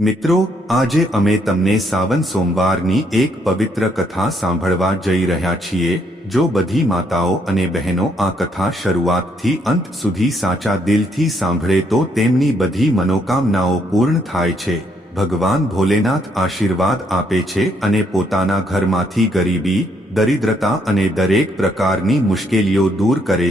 મિત્રો, આજે અમે તમને સાવન સોમવારની એક પવિત્ર કથા સાંભળવા જઈ રહ્યા છીએ, જો બધી માતાઓ અને બહેનો આ કથા શરૂઆતથી અંત સુધી સાચા દિલથી સાંભળે તો તેમની બધી મનોકામનાઓ પૂર્ણ થાય છે. ભગવાન ભોલેનાથ આશીર્વાદ આપે છે અને પોતાના ઘરમાંથી ગરીબી, દરિદ્રતા અને દરેક પ્રકારની મુશ્કેલીઓ દૂર કરે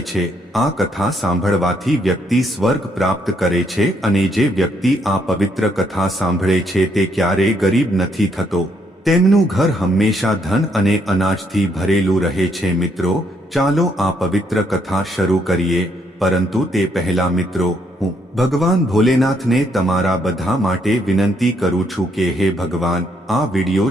છે. આ કથા સાંભળવાથી વ્યક્તિ સ્વર્ગ પ્રાપ્ત કરે છે અને જે વ્યક્તિ આ પવિત્ર કથા સાંભળે છે તે ક્યારેય ગરીબ નથી થતો. તેમનું ઘર હંમેશા ધન અને અનાજથી ભરેલું રહે છે મિત્રો. ચાલો આ પવિત્ર કથા શરૂ કરીએ. પરંતુ તે પહેલા મિત્રો હું. ભગવાન ભોલેનાથને તમારા બધા માટે વિનંતી કરું છું કે હે ભગવાન, આ વિડિયો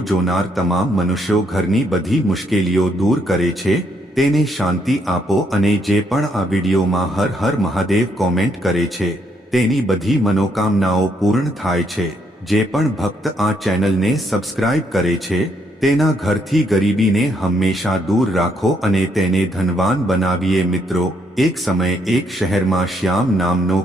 જોનાર તમામ મનુષ્યો ઘરની બધી મુશ્કેલીઓ દૂર કરે છે, તેને શાંતિ આપો અને જે પણ આ વિડિયોમાં હર હર મહાદેવ કોમેન્ટ કરે છે, તેની બધી મનોકામનાઓ પૂર્ણ થાય છે. જે પણ ભક્ત આ ચેનલને સબસ્ક્રાઇબ કરે છે તેના ઘરથી ગરીબીને હંમેશા દૂર રાખો અને તેને ધનવાન બનાવીએ મિત્રો. એક સમયે એક શહેરમાં શ્યામ નામનો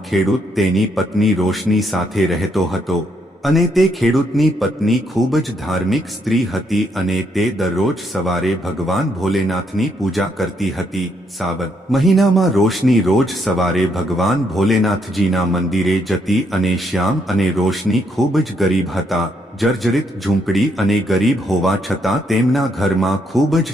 ખેડૂત તેની પત્ની રોશની સાથે રહેતો હતો. અને તે ખેડૂતની પત્ની ખૂબ જ ધાર્મિક સ્ત્રી હતી અને તે દરરોજ સવારે ભગવાન ભોલેનાથની પૂજા કરતી હતી. સાવન મહિનામાં રોશની રોજ સવારે ભગવાન ભોલેનાથજીના મંદિરે જતી અને શ્યામ અને રોશની ખૂબ જ ગરીબ હતા. જર્જરિત ઝૂંપડી અને ગરીબ હોવા છતાં તેમના ઘરમાં ખૂબ જ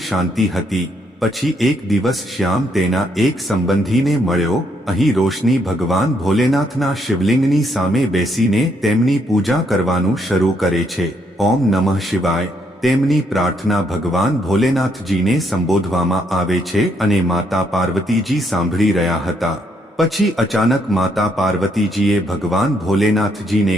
શાંતિ હતી. પછી એક દિવસ શ્યામ તેના એક સંબંધીને મળ્યો. અહીં રોશની ભગવાન ભોલેનાથના શિવલિંગની સામે બેસીને તેમની પૂજા કરવાનું શરૂ કરે છે. ઓમ નમઃ શિવાય. તેમની પ્રાર્થના ભગવાન ભોલેનાથજીને સંબોધવામાં આવે છે અને માતા પાર્વતીજી સાંભળી રહ્યા હતા. પછી અચાનક માતા પાર્વતીજીએ ભગવાન ભોલેનાથજીને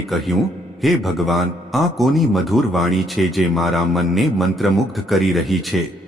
કહ્યું હે ભગવાન, આ કોની મધુર વાણી છે જે મારા મનને મંત્રમુગ્ધ કરી રહી છે?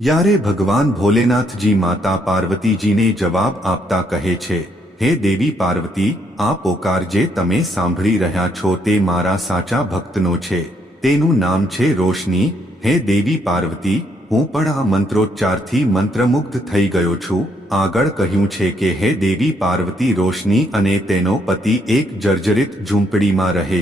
યારે ભગવાન ભોલેનાથજી માતા પાર્વતીજીને જવાબ આપતા કહે છે, હે દેવી પાર્વતી, આ પોકાર જે તમે સાંભળી રહ્યા છો તે મારા સાચા ભક્તનો છે. તેનું નામ છે રોશની. હે દેવી પાર્વતી હું પણ આ મંત્રોચ્ચારથી મંત્રમુગ્ધ થઈ ગયો છું. આગળ કહ્યું છે કે, હે દેવી પાર્વતી રોશની અને તેનો પતિ એક જર્જરિત ઝૂંપડીમાં રહે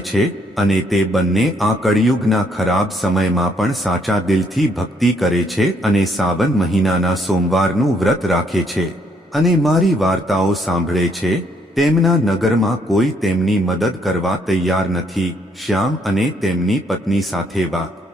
છે અને તે બંને આ કળિયુગના ખરાબ સમયમાં પણ સાચા દિલથી ભક્તિ કરે છે અને સાવન મહિનાના સોમવારનું વ્રત રાખે છે અને મારી વાર્તાઓ સાંભળે છે. તેમના નગરમાં કોઈ તેમની મદદ કરવા તૈયાર નથી. શ્યામ અને તેમની પત્ની સાથે વાત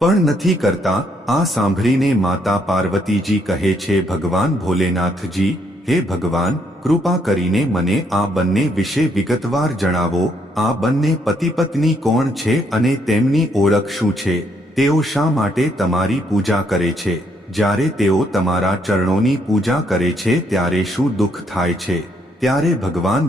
પણ નથી કરતા, આ સાંભળીને માતા પાર્વતીજી કહે છે, ભગવાન ભોલેનાથજી, હે ભગવાન, કૃપા કરીને મને આ બંને વિશે વિગતવાર જણાવો, આ બંને પતિ પત્ની કોણ છે અને તેમની ઓળખ શું છે? તેઓ શા માટે તમારી પૂજા કરે છે? જ્યારે તેઓ તમારા ચરણોની પૂજા કરે છે, ત્યારે શું દુઃખ થાય છે? ત્યારે ભગવાન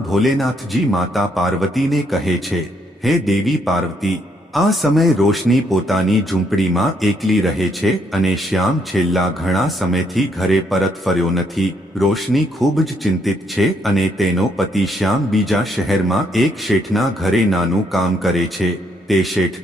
ભોલેનાથજી માતા પાર્વતીને કહે છે, હે દેવી પાર્વતી આ સમય રોશની પોતાની ઝૂંપડીમાં એકલી રહે છે અને શ્યામ છેલ્લા ઘણા સમયથી ઘરે પરત ફર્યો નથી. રોશની ખૂબ જ ચિંતિત છે અને તેનો પતિ શ્યામ બીજા શહેરમાં એક શેઠના ઘરે નાનું કામ કરે છે. તે શેઠ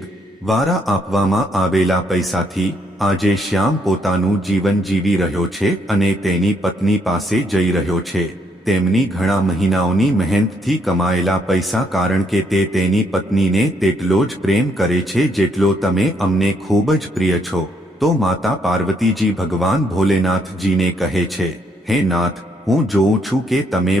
દ્વારા આપવામાં આવેલા પૈસાથી આજે શ્યામ પોતાનું જીવન જીવી રહ્યો છે અને તેની પત્ની પાસે જઈ રહ્યો છે. તેમની ઘણા મહિનાઓની મહેનતથી કમાયેલા પૈસા કારણ કે તે તેની પત્નીને તેટલો જ પ્રેમ કરે છે જેટલો તમે અમને ખૂબ જ પ્રિય છો. તો માતા પાર્વતીજી ભગવાન ભોલેનાથજીને કહે છે, હે નાથ, હું જોઉં છું કે તમે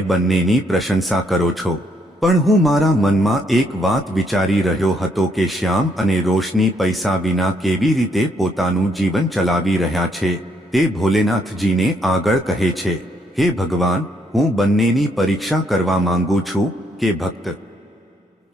બંનેની પ્રશંસા કરો છો. પણ હું મારા મનમાં એક વાત વિચારી રહ્યો હતો કે શ્યામ અને રોશની પૈસા વિના કેવી રીતે પોતાનું જીવન ચલાવી રહ્યા છે. તે ભોલેનાથજીને આગળ કહે છે, હે ભગવાન હું બંનેની પરીક્ષા કરવા માંગુ છું કે ભક્ત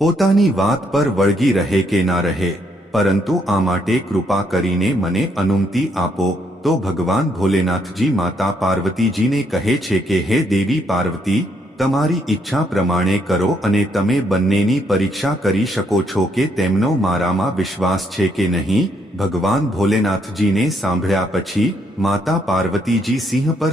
પોતાની વાત પર વળગી રહે કે ના રહે, પરંતુ આ માટે કૃપા કરીને મને અનુમતિ આપો, તો ભગવાન ભોલેનાથજી માતા પાર્વતીજીને કહે છે કે, હે દેવી પાર્વતી, તમારી ઈચ્છા પ્રમાણે કરો અને તમે બંનેની પરીક્ષા કરી શકો છો કે તેમનો મારામાં વિશ્વાસ છે કે નહીં ભગવાન ભોલેનાથજીને સાંભળ્યા પછી માતા પાર્વતીજી સિંહ પર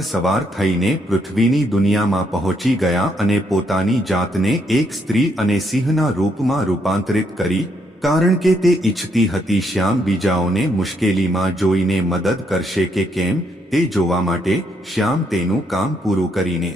સવાર થઈને પૃથ્વીની દુનિયામાં પહોંચી ગયા અને પોતાની જાતને એક સ્ત્રી અને સિંહના રૂપમાં રૂપાંતરિત કરી, કારણ કે તે ઈચ્છતી હતી શ્યામ બીજાઓને મુશ્કેલીમાં જોઈને મદદ કરશે કે કેમ, તે જોવા માટે શ્યામ તેનું કામ પૂરું કરીને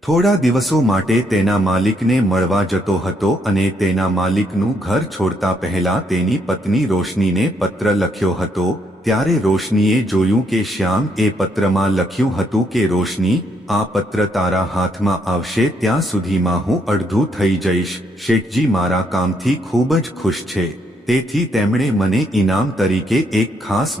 થોડા દિવસો માટે તેના માલિકને મળવા જતો હતો અને તેના માલિકનું ઘર છોડતા પહેલા તેની પત્ની રોશનીને પત્ર લખ્યો હતો. ત્યારે રોશનીએ જોયું કે શ્યામ એ પત્રમાં લખ્યું હતું કે, રોશની, આ પત્ર તારા હાથમાં આવશે, ત્યાં સુધીમાં હું અડધું થઈ જઈશ. શેઠજી મારા કામથી ખૂબ જ ખુશ છે. તેથી તેમણે મને ઇનામ તરીકે એક ખાસ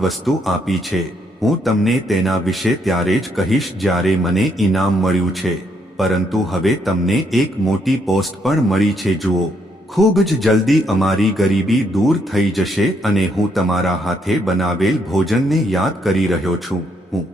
વસ્તુ આપી છે. હું તમને તેના વિશે ત્યારે જ કહીશ જ્યારે મને ઇનામ મળ્યું છે. પરંતુ હવે તમને એક મોટી પોસ્ટ પણ મળી છે, જુઓ. ખૂબ જ જલ્દી અમારી ગરીબી દૂર થઈ જશે અને હું તમારા હાથે બનાવેલ ભોજનને યાદ કરી રહ્યો છું. હું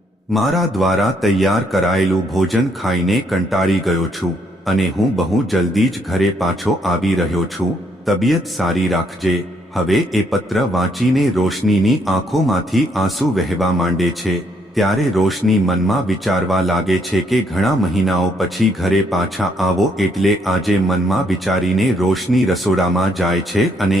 મારા દ્વારા તૈયાર કરાયેલું ભોજન ખાઈને કંટાળી ગયો છું અને હું બહુ જલ્દી જ ઘરે પાછો આવી રહ્યો છું. તબિયત સારી રાખજે. હવે એ પત્ર વાંચીને રોશનીની આંખોમાંથી આંસુ વહેવા માંડે છે. ત્યારે રોશની મનમાં વિચારવા લાગે છે કે ઘણા મહિનાઓ પછી ઘરે પાછા આવો એટલે આજે મનમાં વિચારીને રોશની રસોડામાં જાય છે અને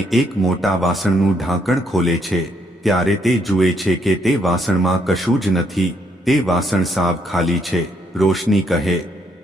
એક મોટા વાસણનું ઢાંકણ ખોલે છે. ત્યારે તે જુએ છે કે તે વાસણમાં કશું જ નથી. તે વાસણ સાવ ખાલી છે. રોશની કહે,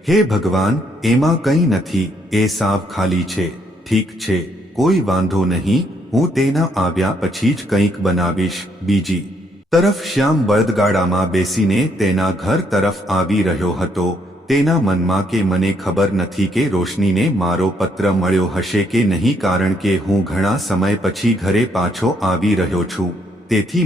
હે ભગવાન, એમાં કંઈ નથી. એ સાવ ખાલી છે. ઠીક છે. કોઈ વાંધો નહીં. હું તેના આવ્યા પછી જ કંઈક બનાવીશ. બીજી તરફ શ્યામ બળદગાડામાં બેસીને તેના ઘર તરફ આવી રહ્યો હતો. તેના મનમાં કે મને ખબર નથી કે રોશનીને મારો પત્ર મળ્યો હશે કે નહીં કારણ કે હું ઘણા સમય પછી ઘરે પાછો આવી રહ્યો છું. તેથી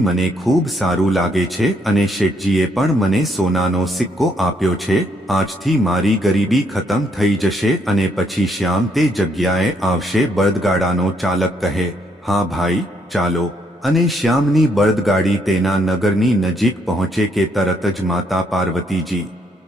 મને ખૂબ સારું લાગે છે અને શેઠજીએ પણ મને સોનાનો સિક્કો આપ્યો છે. આજથી મારી ગરીબી ખતમ થઈ જશે અને પછી શ્યામ તે જગ્યાએ આવશે બળદગાડાનો ચાલક કહે, હા ભાઈ, ચાલો. અને શ્યામની બળદગાડી તેના નગરની નજીક પહોંચે કે તરત જ માતા પાર્વતીજી.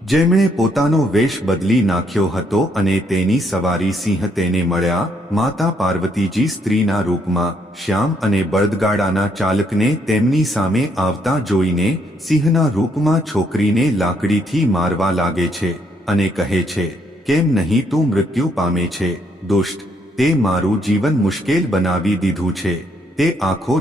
જેમણે પોતાનો વેશ બદલી નાખ્યો હતો અને તેની સવારી સિંહ તેને મળ્યા, માતા પાર્વતીજી સ્ત્રીના રૂપમાં, શ્યામ અને બળદગાડાના ચાલકને તેમની સામે આવતા જોઈને, સિંહના રૂપમાં છોકરીને લાકડીથી મારવા લાગે છે, અને કહે છે, કેમ નહીં તું મૃત્યુ પામે છે, દુષ્ટ, તે મારું જીવન મુશ્કેલ બનાવી દીધું છે. તે આખો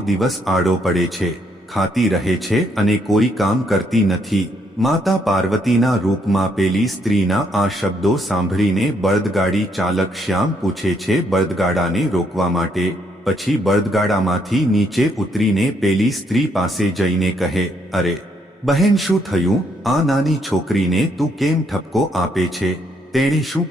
દિવસ આડો પડે છે, ખાતી રહે છે અને કોઈ કામ કરતી નથી. માતા પાર્વતીના રૂપમાં પેલી સ્ત્રીના આ શબ્દો સાંભળીને બળદગાડી ચાલક શ્યામ પૂછે છે, બળદગાડાને રોકવા માટે? પછી બળદગાડામાંથી નીચે ઉતરીને પેલી સ્ત્રી પાસે જઈને કહે, અરે, બહેન શું થયું? આ નાની છોકરીને તું કેમ ઠપકો આપે છે? તેણે શું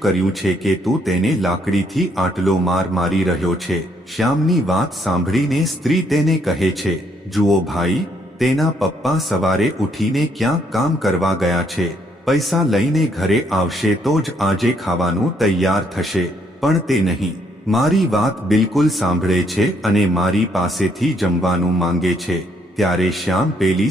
કર્યું છે કે તું તેને લાકડીથી આટલો માર મારી રહ્યો છે? શ્યામની વાત સાંભળીને સ્ત્રી તેને કહે છે, જુઓ ભાઈ, તેના પપ્પા સવારે ઉઠીને ક્યાંક કામ કરવા ગયા છે. પૈસા લઈને ઘરે આવશે તો જ આજે ખાવાનું તૈયાર થશે, પણ તે નહીં. મારી વાત બિલકુલ સાંભળે છે અને મારી પાસેથી જમવાનું માંગે છે. ત્યારે શ્યામ પેલી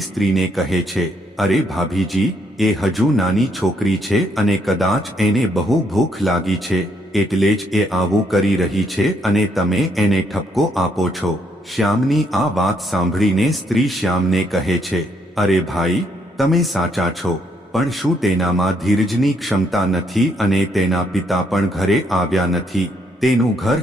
સ્ત્રીને કહે છે, અરે ભાભીજી, એ હજુ નાની છોકરી છે અને કદાચ એને બહુ ભૂખ લાગી છે. એટલે જ એ આવું કરી રહી છે અને તમે એને ઠપકો આપો છો. શ્યામની આ વાત સાંભળીને સ્ત્રી શ્યામને કહે છે, અરે ભાઈ, તમે સાચા છો, પણ શું તેનામાં ધીરજની ક્ષમતા નથી અને તેના પિતા પણ ઘરે આવ્યા નથી. તેનું ઘર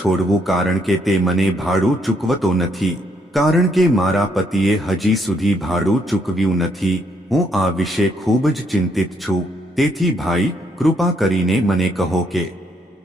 છોડવું કારણ કે તે મને ભાડું ચૂકવતો નથી. કારણ કે મારા પતિએ હજી સુધી ભાડું ચૂકવ્યું નથી. હું આ વિશે ખૂબ જ ચિંતિત છું. તેથી ભાઈ, કૃપા કરીને મને કહો કે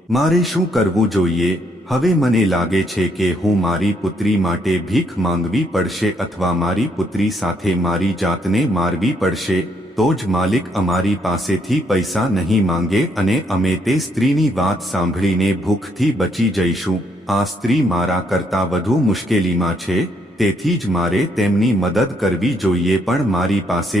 મારે શું કરવું જોઈએ? હવે મને લાગે છે કે હું મારી પુત્રી માટે ભીખ માંગવી પડશે અથવા મારી પુત્રી સાથે મારી જાતને મારવી પડશે, તો જ માલિક અમારી પાસેથી પૈસા નહીં માંગે અને અમે તે સ્ત્રીની વાત સાંભળીને ભૂખથી બચી જઈશું. આ સ્ત્રી મારા કરતા વધુ મુશ્કેલીમાં છે, તેથી જ મારે તેમની મદદ કરવી જોઈએ પણ મારી પાસે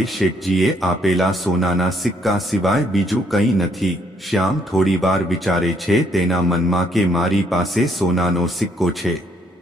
શેઠજીએ આપેલા સોનાના સિક્કા સિવાય બીજું કંઈ નથી. શ્યામ થોડીવાર વિચારે છે, તેના મનમાં કે મારી પાસે સોનાનો સિક્કો છે.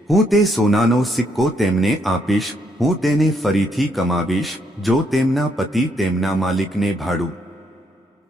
હું તે સોનાનો સિક્કો તેમને આપીશ, હું તેને ફરીથી કમાવીશ, જો તેમના પતિ તેમના માલિકને ભાડું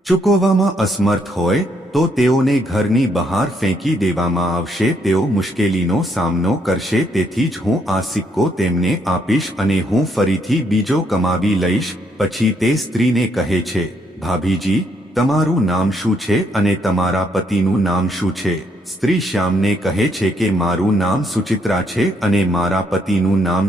ચૂકવવામાં અસમર્થ હોય, તો તેઓને ઘરની બહાર ફેંકી દેવામાં આવશે, તેઓ મુશ્કેલીનો સામનો કરશે, તેથી જ હું આ સિક્કો તેમને આપીશ અને હું ફરીથી બીજો કમાવી લઈશ, પછી તે સ્ત્રીને કહે છે, ભાભીજી તમારું નામ શું છે અને તમારા પતિનું નામ શું છે? સ્ત્રી શ્યામને કહે છે કે મારું નામ સુચિત્રા છે અને મારા પતિનું નામ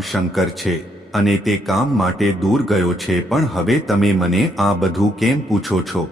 શંકર છે, અને તે કામ માટે દૂર ગયો છે, પણ હવે તમે મને આ બધું કેમ પૂછો છો?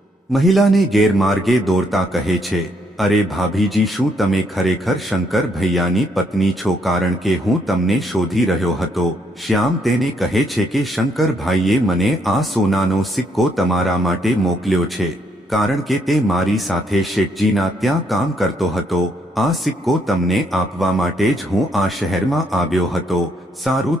મહિલાને ગેરમાર્ગે દોરતા કહે છે અરે ભાભીજી, શું તમે ખરેખર શંકર ભૈયાની પત્ની છો? કારણ કે હું તમને શોધી રહ્યો હતો. શ્યામ તેને કહે છે કે, શંકર ભાઈએ મને આ સોનાનો સિક્કો તમારા માટે મોકલ્યો છે. કારણ કે તે મારી સાથે શેઠજીના ત્યાં કામ કરતો હતો. આ સિક્કો તમને આપવા માટે જ હું આ શહેરમાં આવ્યો હતો. સારું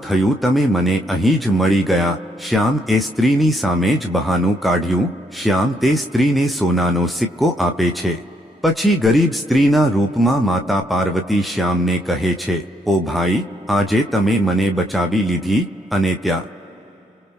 થયું તમે મને અહીં જ મળી ગયા. શ્યામ એ સ્ત્રીની સામે જ બહાનું કાઢ્યું. શ્યામ તે સ્ત્રીને સોનાનો સિક્કો આપે છે. પછી ગરીબ સ્ત્રીના રૂપમાં માતા પાર્વતી શ્યામને કહે છે, ઓ ભાઈ, આજે તમે મને બચાવી લીધી અને ત્યાં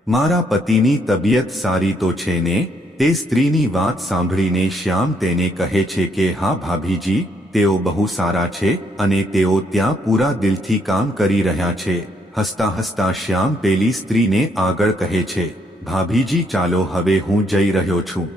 મારા પતિની તબિયત સારી તો છે ને? તે સ્ત્રીની વાત સાંભળીને શ્યામ તેને કહે છે કે, હા ભાભીજી, તેઓ બહુ સારા છે અને તેઓ ત્યાં પૂરા દિલથી કામ કરી રહ્યા છે. હસતા હસતા શ્યામ પેલી સ્ત્રીને આગળ કહે છે, ભાભીજી, ચાલો હવે હું જઈ રહ્યો છું.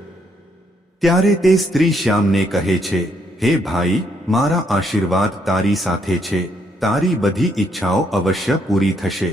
ત્યારે તે સ્ત્રી શ્યામને કહે છે, હે ભાઈ, મારા આશીર્વાદ તારી સાથે છે. તારી બધી ઈચ્છાઓ અવશ્ય પૂરી થશે.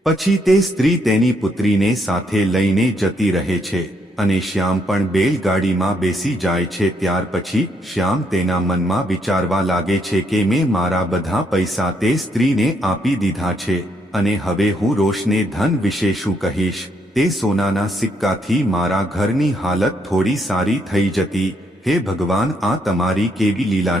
પછી તે સ્ત્રી તેની પુત્રીને સાથે લઈને જતી રહે છે અને શ્યામ પણ બેલગાડીમાં બેસી જાય છે. ત્યાર પછી શ્યામ તેના મનમાં વિચારવા લાગે છે કે મેં મારા બધા પૈસા તે સ્ત્રીને આપી દીધા છે અને હવે હું રોશને ધન વિશે શું કહીશ? તે સોનાના સિક્કાથી મારા ઘરની હાલત થોડી સારી થઈ જતી. હે ભગવાન, આ તમારી કેવી લીલા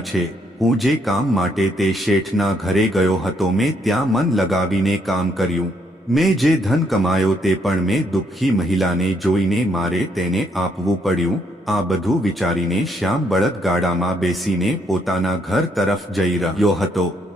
છે? હું જે કામ માટે તે શેઠના ઘરે ગયો હતો, મેં ત્યાં મન લગાવીને કામ કર્યું. મેં જે ધન કમાયો તે પણ મેં દુઃખી મહિલાને જોઈને મારે તેને આપવું પડ્યું. આ બધું વિચારીને શ્યામ બળદ ગાડામાં બેસીને પોતાના ઘર તરફ જઈ રહ્યો હતો.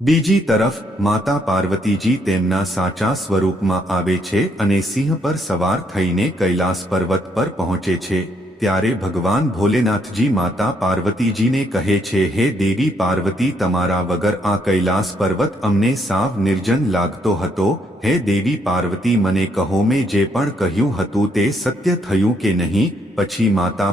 બીજી તરફ, માતા પાર્વતીજી તેમના સાચા સ્વરૂપમાં આવે છે અને સિંહ પર સવાર થઈને કૈલાસ પર્વત પર પહોંચે છે. ત્યારે ભગવાન ભોલેનાથજી માતા પાર્વતીજીને કહે છે, હે દેવી પાર્વતી, તમારા વગર આ કૈલાસ પર્વત અમને સાવ નિર્જન લાગતો હતો. હે દેવી પાર્વતી, મને કહો, મેં જે પણ કહ્યું હતું તે સત્ય થયું કે નહીં પછી માતા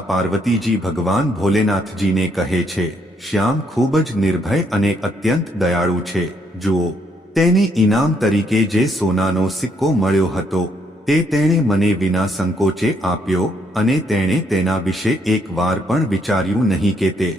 પાર્વતીજી ભગવાન ભોલેનાથજીને કહે છે શ્યામ ખૂબ જ નિર્ભય અને અત્યંત દયાળુ છે. જુઓ, તેને ઇનામ તરીકે જે સોનાનો સિક્કો મળ્યો હતો, તે તેણે મને વિના સંકોચે આપ્યો અને તેણે તેના વિશે એક વાર પણ વિચાર્યું નહીં કે તે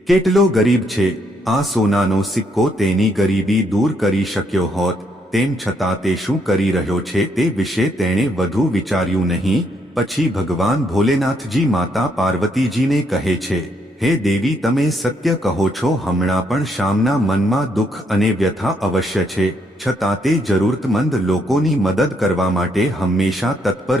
કેટલો ગરીબ છે. આ સોનાનો સિક્કો તેની ગરીબી દૂર કરી શક્યો હોત, તેમ છતાં તે શું કરી રહ્યો છે તે વિશે તેણે વધુ વિચાર્યું નહીં. પછી ભગવાન ભોલેનાથજી માતા પાર્વતીજીને કહે છે હે દેવી, તમે સત્ય કહો છો, હમણાં પણ શામના મનમાં દુઃખ અને વ્યથા અવશ્ય છે. છતાં તે જરૂરતમંદ લોકોની મદદ કરવા માટે હંમેશા તત્પર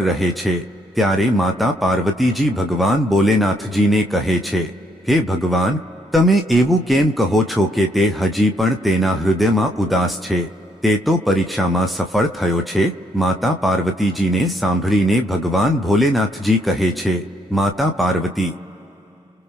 રહે છે. ત્યારે માતા પાર્વતીજી ભગવાન ભોલેનાથજીને કહે છે, હે ભગવાન, તમે એવું કેમ કહો છો કે તે હજી પણ તેના હૃદયમાં ઉદાસ છે? તે તો પરીક્ષામાં સફળ થયો છે. માતા પાર્વતીજીને સાંભળીને ભગવાન ભોલેનાથજી કહે છે, માતા પાર્વતી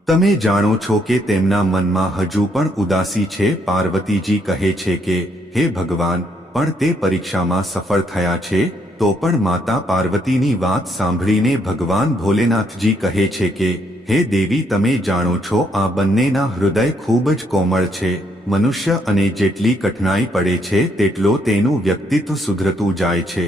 તમે જાણો છો કે તેમના મનમાં હજુ પણ ઉદાસી છે? પાર્વતીજી કહે છે કે, હે ભગવાન, પણ તે પરીક્ષામાં સફળ થયા છે? તો પણ માતા પાર્વતીની વાત સાંભળીને ભગવાન ભોલેનાથજી કહે છે કે, હે દેવી, તમે જાણો છો, આ બંનેના હૃદય ખૂબ જ કોમળ છે. મનુષ્ય અને જેટલી કઠણાઈ પડે છે, તેટલો તેનું વ્યક્તિત્વ સુધરતું જાય છે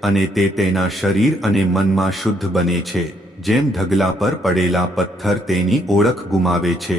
અને તે તેના શરીર અને મનમાં શુદ્ધ બને છે. જેમ ઢગલા પર પડેલા પથ્થર તેની ઓળખ ગુમાવે છે,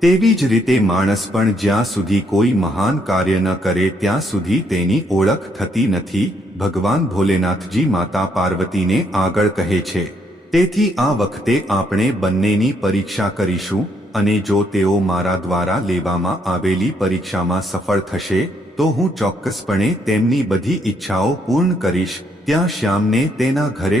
તેવી જ રીતે માણસ પણ જ્યાં સુધી કોઈ મહાન કાર્ય ન કરે ત્યાં સુધી તેની ઓળખ થતી નથી, ભગવાન ભોલેનાથજી માતા પાર્વતીને આગળ કહે છે. તેથી આ વખતે આપણે બંનેની પરીક્ષા કરીશું અને જો તેઓ મારા દ્વારા લેવામાં આવેલી પરીક્ષામાં સફળ થશે, તો હું ચોક્કસપણે તેમની બધી ઈચ્છાઓ પૂર્ણ કરીશ ત્યાં શ્યામને તેના ઘરે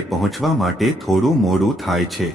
પહોંચવા માટે થોડું મોડું થાય છે.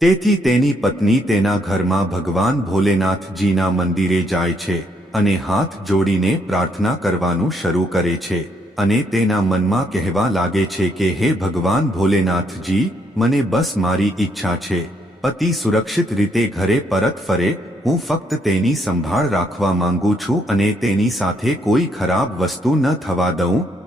તેથી તેની પત્ની તેના ઘરમાં ભગવાન ભોલેનાથજીના મંદિરે જાય છે અને હાથ જોડીને પ્રાર્થના કરવાનું શરૂ કરે છે અને તેના મનમાં કહેવા લાગે છે કે, હે ભગવાન ભોલેનાથજી, મને બસ મારી ઈચ્છા છે. પતિ સુરક્ષિત રીતે ઘરે પરત ફરે. હું ફક્ત તેની સંભાળ રાખવા માંગુ છું અને તેની સાથે કોઈ ખરાબ વસ્તુ ન થવા દઉં.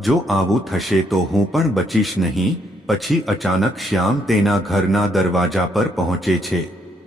જો આવું થશે તો હું પણ બચીશ નહીં. પછી અચાનક શ્યામ તેના ઘરના દરવાજા પર પહોંચે છે.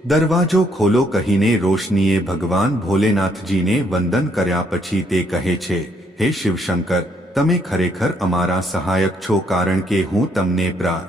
દરવાજો ખોલો કહીને રોશનીએ ભગવાન ભોલેનાથજીને વંદન કર્યા પછી તે કહે છે, હે શિવશંકર, તમે ખરેખર અમારા સહાયક છો કારણ કે હું તમને પ્રા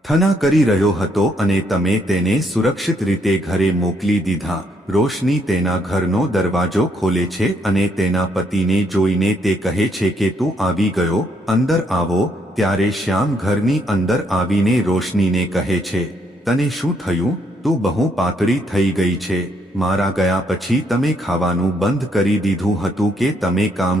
થના કરી રહ્યો હતો અને તમે તેને સુરક્ષિત રીતે ઘરે મોકલી દીધા. રોશની તેના ઘરનો દરવાજો ખોલે છે અને તેના પતિને જોઈને તે કહે છે કે તું આવી ગયો, અંદર આવો, ત્યારે શ્યામ ઘરની અંદર આવીને રોશનીને કહે છે, તને શું થયું? તું બહુ પાતળી થઈ ગઈ છે. મારા ગયા પછી તમે ખાવાનું બંધ કરી દીધું હતું કે તમે કામ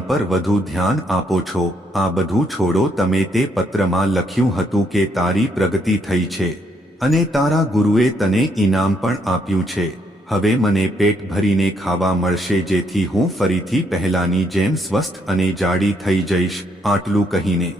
પર વધુ ધ્યાન આપો છો. આ બધું છોડો, તમે તે પત્રમાં લખ્યું હતું કે તારી પ્રગતિ થઈ છે. અને તારા ગુરુએ તને ઇનામ પણ આપ્યું છે. હવે મને પેટ ભરીને ખાવા મળશે જેથી હું ફરીથી પહેલાની જેમ સ્વસ્થ અને જાડી થઈ જઈશ, આટલું કહીને.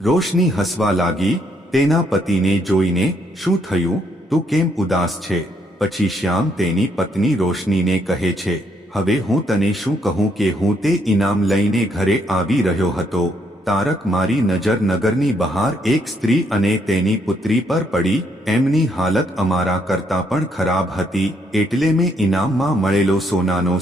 રોશની હસવા લાગી, તેના પતિને જોઈને, શું થયું? તું કેમ ઉદાસ છે પછી શ્યામ તેની પત્ની રોશનીને કહે છે, હવે હું તને શું કહું કે હું તે ઇનામ લઈને ઘરે આવી રહ્યો હતો? તારક મારી નજર નગરની બહાર એક સ્ત્રી અને તેની પુત્રી પર પડી, એમની હાલત અમારા કરતા પણ ખરાબ હતી, એટલે મેં ઇનામમાં મળેલો સોનાનો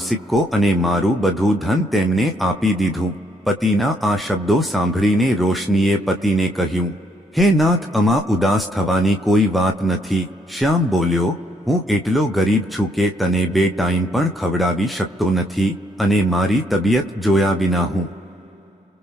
સિક્કો અને મારું બધું ધન તેમને આપી દીધું. પતિના આ શબ્દો સાંભળીને રોશનીએ પતિને કહ્યું, હે નાથ અમા ઉદાસ થવાની કોઈ વાત નથી. શ્યામ બોલ્યો, હું એટલો ગરીબ છું કે તને બે ટાઈમ પણ ખવડાવી શકતો નથી અને મારી તબિયત જોયા વિના હું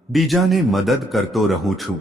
બીજાને મદદ કરતો રહું છું.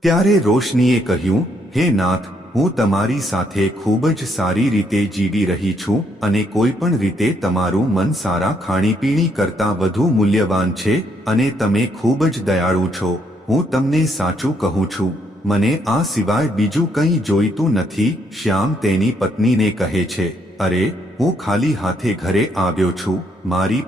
ત્યારે રોશનીએ કહ્યું, હે નાથ, હું તમારી સાથે ખૂબ જ સારી રીતે જીવી રહી છું અને કોઈ પણ રીતે તમારું મન સારા ખાણીપીણી કરતાં વધુ મૂલ્યવાન છે અને તમે ખૂબ જ દયાળુ છો. હું તમને સાચું કહું છું. મને આ સિવાય બીજું કંઈ જોઈતું નથી. શ્યામ તેની પત્નીને કહે છે, અરે, હું ખાલી હાથે ઘરે આવ્યો છું. મારી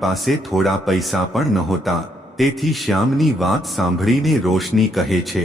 પાસે થોડા પૈસા પણ નહોતા. તેથી શ્યામની વાત સાંભળીને રોશની કહે છે,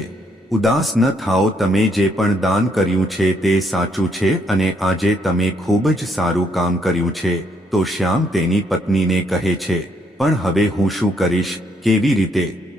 ઉદાસ ન થાઓ તમે જે પણ દાન કર્યું છે તે સાચું છે અને આજે તમે ખૂબ જ સારું કામ કર્યું છે. તો શ્યામ તેની પત્નીને કહે છે, પણ હવે હું શું કરીશ? કેવી રીતે?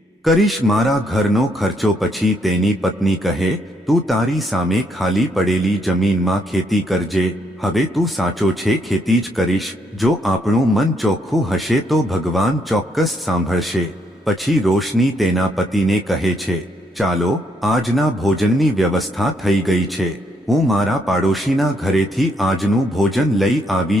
કરીશ મારા ઘરનો ખર્ચો પછી તેની પત્ની કહે, તું તારી સામે ખાલી પડેલી જમીનમાં ખેતી કરજે, હવે તું સાચો છે, ખેતી જ કરીશ, જો આપણું મન ચોખ્ખું હશે તો ભગવાન ચોક્કસ સાંભળશે. પછી રોશની તેના પતિને કહે છે, ચાલો, આજના ભોજનની વ્યવસ્થા થઈ ગઈ છે. હું મારા પાડોશીના ઘરેથી આજનું ભોજન લઈ આવી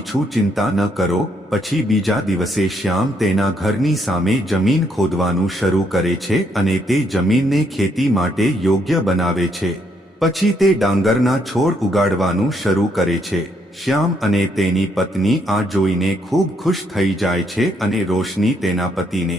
છું, ચિંતા ન કરો. પછી બીજા દિવસે શ્યામ તેના ઘરની સામે જમીન ખોદવાનું શરૂ કરે છે અને તે જમીનને ખેતી માટે યોગ્ય બનાવે છે. પછી તે ડાંગરના છોડ ઉગાડવાનું શરૂ કરે છે. શ્યામ અને તેની પત્ની આ જોઈને ખૂબ ખુશ થઈ જાય છે અને રોશની તેના પતિને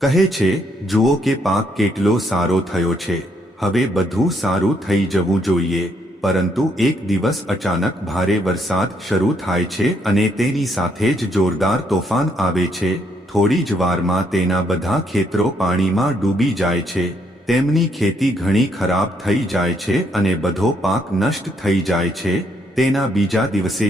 કહે છે, જુઓ કે પાક કેટલો સારો થયો છે. હવે બધું સારું થઈ જવું જોઈએ, પરંતુ એક દિવસ અચાનક ભારે વરસાદ શરૂ થાય છે અને તેની સાથે જ જોરદાર તોફાન આવે છે. થોડી જ વારમાં તેના બધા ખેતરો પાણીમાં ડૂબી જાય છે. તેમની ખેતી ઘણી ખરાબ થઈ જાય છે અને બધો પાક નષ્ટ થઈ જાય છે. તેના બીજા દિવસે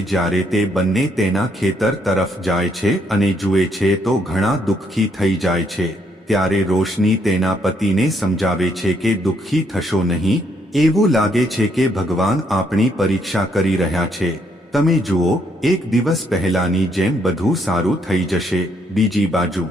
જ્યારે તે બંને તેના ખેતર તરફ જાય છે અને જુએ છે તો ઘણા દુઃખી થઈ જાય છે. ત્યારે રોશની તેના પતિને સમજાવે છે કે દુઃખી થશો નહીં, એવું લાગે છે કે ભગવાન આપણી પરીક્ષા કરી રહ્યા છે. તમે જુઓ, એક દિવસ પહેલાની જેમ બધું સારું થઈ જશે. બીજી બાજુ.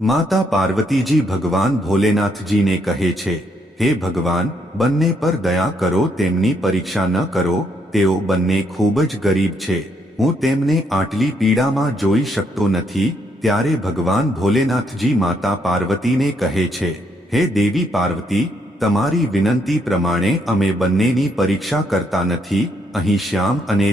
માતા પાર્વતીજી ભગવાન ભોલેનાથજીને કહે છે, હે ભગવાન, બંને પર દયા કરો, તેમની પરીક્ષા ન કરો, તેઓ બંને ખૂબ જ ગરીબ છે. હું તેમને આટલી પીડામાં જોઈ શકતો નથી ત્યારે ભગવાન ભોલેનાથજી માતા પાર્વતીને કહે છે, હે દેવી પાર્વતી, તમારી વિનંતી પ્રમાણે અમે બંનેની પરીક્ષા કરતા નથી, અહીં શ્યામ અને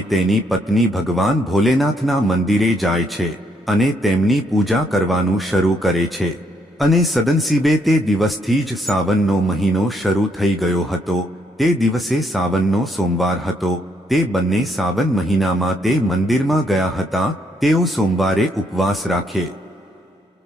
તેની પત્ની ભગવાન ભોલેનાથના મંદિરે જાય છે અને તેમની પૂજા કરવાનું શરૂ કરે છે. અને સદનસીબે તે દિવસથી જ સાવનનો મહિનો શરૂ થઈ ગયો હતો. તે દિવસે સાવનનો સોમવાર હતો. તે બંને સાવન મહિનામાં તે મંદિરમાં ગયા હતા તેઓ સોમવારે ઉપવાસ રાખે.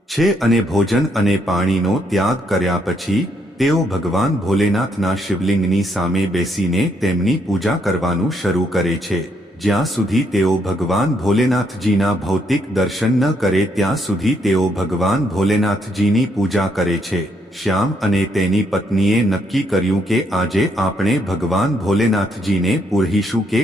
છે અને ભોજન અને પાણીનો ત્યાગ કર્યા પછી, તેઓ ભગવાન ભોલેનાથના શિવલિંગની સામે બેસીને તેમની પૂજા કરવાનું શરૂ કરે છે. જ્યાં સુધી તેઓ ભગવાન ભોલેનાથજીના ભૌતિક દર્શન ન કરે, ત્યાં સુધી તેઓ ભગવાન ભોલેનાથજીની પૂજા કરે છે. શ્યામ અને તેની પત્નીએ નક્કી કર્યું કે આજે આપણે ભગવાન ભોલેનાથજીને પૂરહીશું કે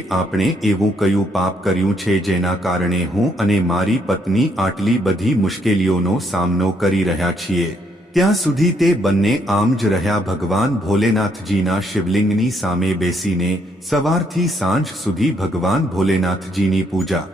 આપણે એવું કયું પાપ કર્યું છે જેના કારણે હું અને મારી પત્ની આટલી બધી મુશ્કેલીઓનો સામનો કરી રહ્યા છીએ. ત્યાં સુધી તે બંને આમ જ રહ્યા ભગવાન ભોલેનાથજીના શિવલિંગની સામે બેસીને સવારથી સાંજ સુધી ભગવાન ભોલેનાથજીની પૂજા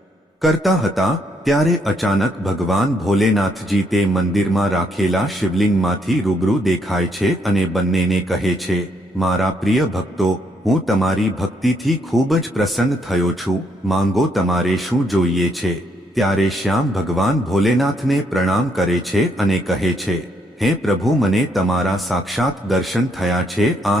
કરતા હતા ત્યારે અચાનક ભગવાન ભોલેનાથજી તે મંદિરમાં રાખેલા શિવલિંગમાંથી રૂબરૂ દેખાય છે અને બંનેને કહે છે, મારા પ્રિય ભક્તો, હું તમારી ભક્તિથી ખૂબ જ પ્રસન્ન થયો છું. માંગો તમારે શું જોઈએ છે? ત્યારે શ્યામ ભગવાન ભોલેનાથને પ્રણામ કરે છે અને કહે છે, હે પ્રભુ, મને તમારા સાક્ષાત દર્શન થયા છે. આ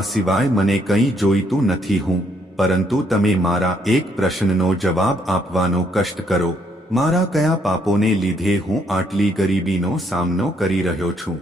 સિવાય મને કંઈ જોઈતું નથી હું. પરંતુ તમે મારા એક પ્રશ્નનો જવાબ આપવાનો કષ્ટ કરો. મારા કયા પાપોને લીધે હું આટલી ગરીબીનો સામનો કરી રહ્યો છું?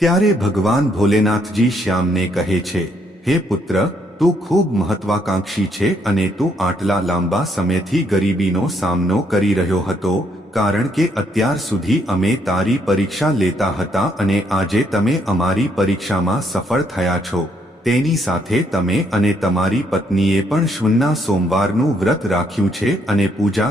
ત્યારે ભગવાન ભોલેનાથજી શ્યામને કહે છે, હે પુત્ર, તું ખૂબ મહત્વાકાંક્ષી છે અને તું આટલા લાંબા સમયથી ગરીબીનો સામનો કરી રહ્યો હતો, કારણ કે અત્યાર સુધી અમે તારી પરીક્ષા લેતા હતા અને આજે તમે અમારી પરીક્ષામાં સફળ થયા છો. તેની સાથે તમે અને તમારી પત્નીએ પણ શૂનના સોમવારનું વ્રત રાખ્યું છે અને પૂજા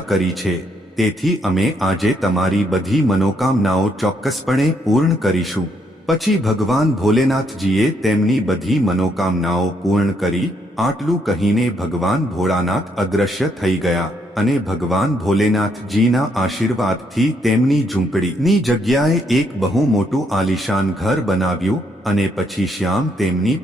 કરી છે. તેથી અમે આજે તમારી બધી મનોકામનાઓ ચોક્કસપણે પૂર્ણ કરીશું. પછી ભગવાન ભોલેનાથજીએ તેમની બધી મનોકામનાઓ પૂર્ણ કરી, આટલું કહીને ભગવાન ભોળાનાથ અદ્રશ્ય થઈ ગયા અને ભગવાન ભોલેનાથજીના આશીર્વાદથી તેમની ઝૂંપડીની જગ્યાએ એક બહુ મોટું આલિશાન ઘર બનાવ્યું અને પછી શ્યામ તેમની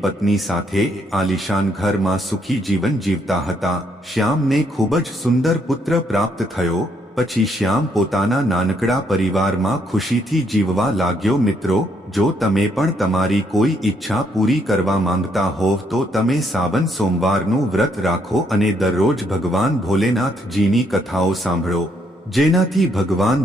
પત્ની સાથે આલિશાન ઘરમાં સુખી જીવન જીવતા હતા. શ્યામને ખૂબ જ સુંદર પુત્ર પ્રાપ્ત થયો પછી શ્યામ પોતાના નાનકડા પરિવારમાં ખુશીથી જીવવા લાગ્યો, મિત્રો, જો તમે પણ તમારી કોઈ ઈચ્છા પૂરી કરવા માંગતા હોવ તો તમે સાવન સોમવારનું વ્રત રાખો અને દરરોજ ભગવાન ભોલેનાથજીની કથાઓ સાંભળો. જેનાથી ભગવાન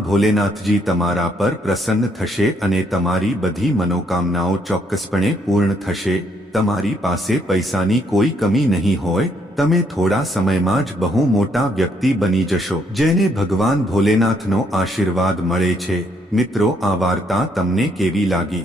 ભોલેનાથજી તમારા પર પ્રસન્ન થશે અને તમારી બધી મનોકામનાઓ ચોક્કસપણે પૂર્ણ થશે. તમારી પાસે પૈસાની કોઈ કમી નહીં હોય તમે થોડા સમયમાં જ બહુ મોટા વ્યક્તિ બની જશો, જેને ભગવાન ભોલેનાથનો આશીર્વાદ મળે છે. મિત્રો, આ વાર્તા તમને કેવી લાગી?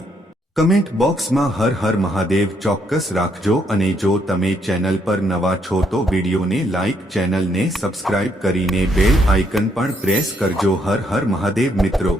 કમેન્ટ બોક્સમાં હર હર મહાદેવ ચોક્કસ રાખજો અને જો તમે ચેનલ પર નવા છો તો વિડીયોને લાઇક ચેનલને સબસ્ક્રાઇબ કરીને બેલ આઇકન પણ પ્રેસ કરજો. હર હર મહાદેવ મિત્રો.